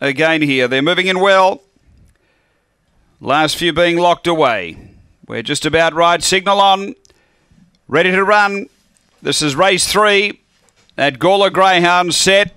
again here. They're moving in well. Last few being locked away. We're just about right. Signal on. Ready to run. This is race three at Gawler Greyhound set.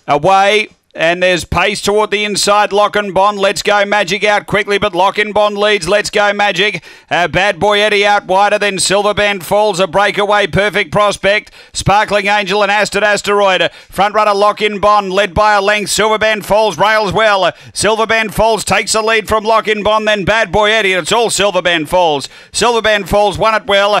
Away. And there's pace toward the inside. Lock and Bond. Let's go Magic out quickly, but Lock and Bond leads. Let's go Magic. Uh, Bad Boy Eddie out wider. Then Silver Band falls. A breakaway. Perfect prospect. Sparkling Angel and Aston Asteroid. Front runner Lock in Bond led by a length. Silver Band falls. Rails well. Silver Band falls. Takes the lead from Lock in Bond. Then Bad Boy Eddie. It's all Silver Band falls. Silver Band falls. Won it well.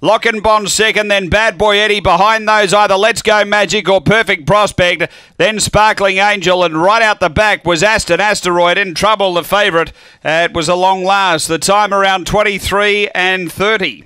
Lock and Bond second. Then Bad Boy Eddie behind those either Let's Go Magic or Perfect Prospect. Then Sparkling Angel and right out the back was Aston Asteroid in trouble, the favourite. Uh, it was a long last. The time around 23 and 30.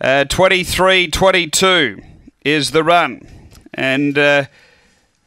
Uh, 23 22 is the run. And uh,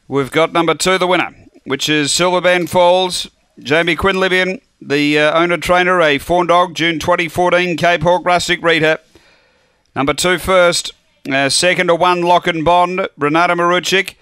we've got number two, the winner, which is Silverband Falls. Jamie Quinlivan, the uh, owner trainer, a fawn dog, June 2014, Cape Hawk Rustic Rita. Number two first. Uh, second to one, Lock and Bond, Renata Maruchik.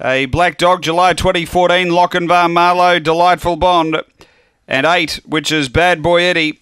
A Black Dog, July 2014, Lochinvar Marlow, Delightful Bond. And eight, which is Bad Boy Eddie.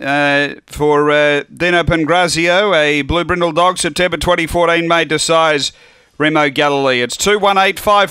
Uh, for uh, Dino Pangrazio, a Blue Brindle Dog, September 2014, made to size Remo Galilee. It's 21854.